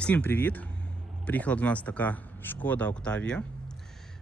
Всім привіт! Приїхала до нас така шкода Октавія.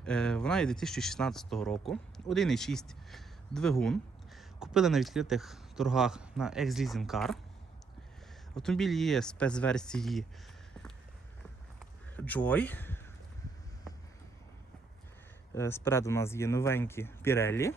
Е, Вона є 2016 року. 1,6 двигун. Купили на відкритих торгах на Car. Автомобіль є спецверсії Joy. Е, Спереду у нас є новенькі Pirelli.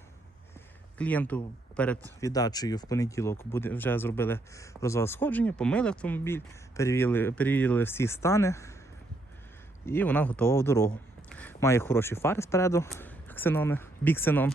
Клієнту перед віддачею в понеділок вже зробили розвал сходження, помили автомобіль, перевірили, перевірили всі стани і вона готова в дорогу. Має хороші фари спереду, ксенони, біксенон.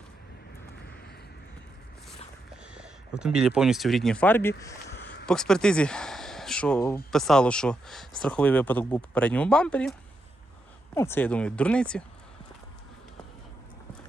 Автомобілі повністю в рідній фарбі. По експертизі що писало, що страховий випадок був у попередньому бампері. Ну, це, я думаю, дурниці.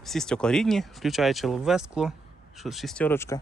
Всі стекла рідні, включаючи лобове скло, шістерочка.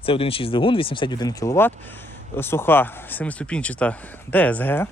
Це 1,6 двигун, 81 кВт. Суха 7-ступінчата DSG.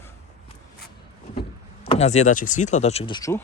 У нас є датчик світла, датчик дощу.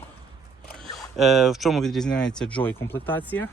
Е, в чому відрізняється Joy комплектація?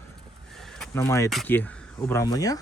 Вона має такі обрамлення.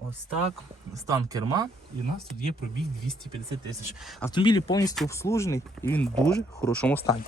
Ось так. Стан керма. І у нас тут є пробіг 250 тисяч. Автомобіль повністю обслужений і він в дуже хорошому стані.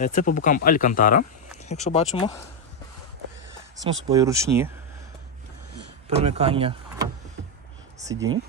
Е, Це по бокам Алькантара, якщо бачимо. Само собою ручні перемикання сидінь.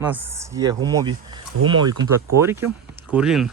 У нас є гумові, гумовий комплект ковриків. Курлін.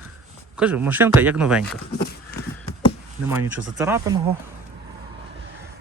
Каже, машинка як новенька. Немає нічого зацарапаного.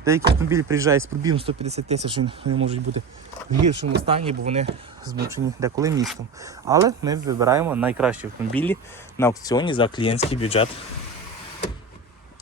Деякі автомобілі приїжджають з пробігом 150 тисяч, вони можуть бути в гіршому стані, бо вони змучені деколи містом. Але ми вибираємо найкращі автомобілі на аукціоні за клієнтський бюджет.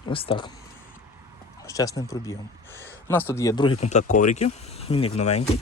Ось так. Чесним пробігом. У нас тут є другий комплект ковриків, він як новенький.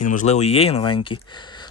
Він, можливо, і є і новенький.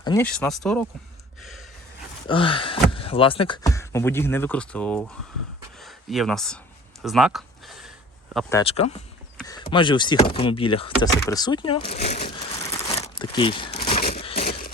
А ні, 16-го року. Власник, мабуть, їх не використовував. Є в нас знак, аптечка. Майже у всіх автомобілях це все присутньо. Такий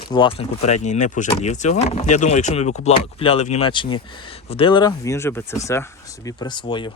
власник попередній не пожалів цього. Я думаю, якщо ми б купляли в Німеччині в дилера, він же би це все собі присвоїв.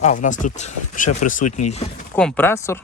А, в нас тут ще присутній компресор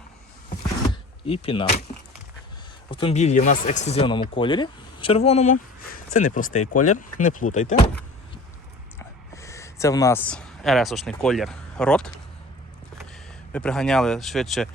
і піна. Автомобіль є в нас в ексклюзивному кольорі червоному. Це не простий колір, не плутайте. Це в нас РС-очний колір рот. Ми приганяли швидше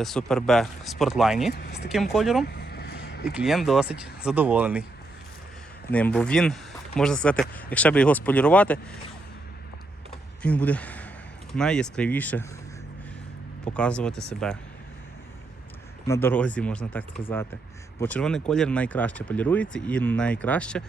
Super B Sportline з таким кольором. І клієнт досить задоволений ним, бо він, можна сказати, якщо б його сполірувати, він буде найяскравіше показувати себе на дорозі, можна так сказати. Бо червоний колір найкраще полірується і найкраще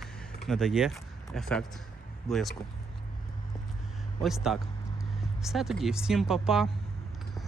надає ефект блиску. Ось так. Все тоді, всім па-па.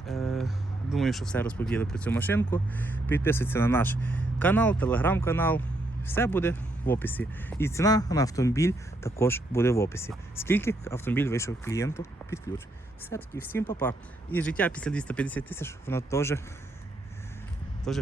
Е, думаю, що все розповіли про цю машинку. Підписуйтесь на наш канал, телеграм-канал. Все буде в описі. І ціна на автомобіль також буде в описі. Скільки автомобіль вийшов клієнту під ключ. Все тоді, всім па-па. І життя після 250 тисяч воно теж,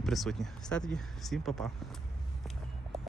присутнє. Все тоді, всім па-па.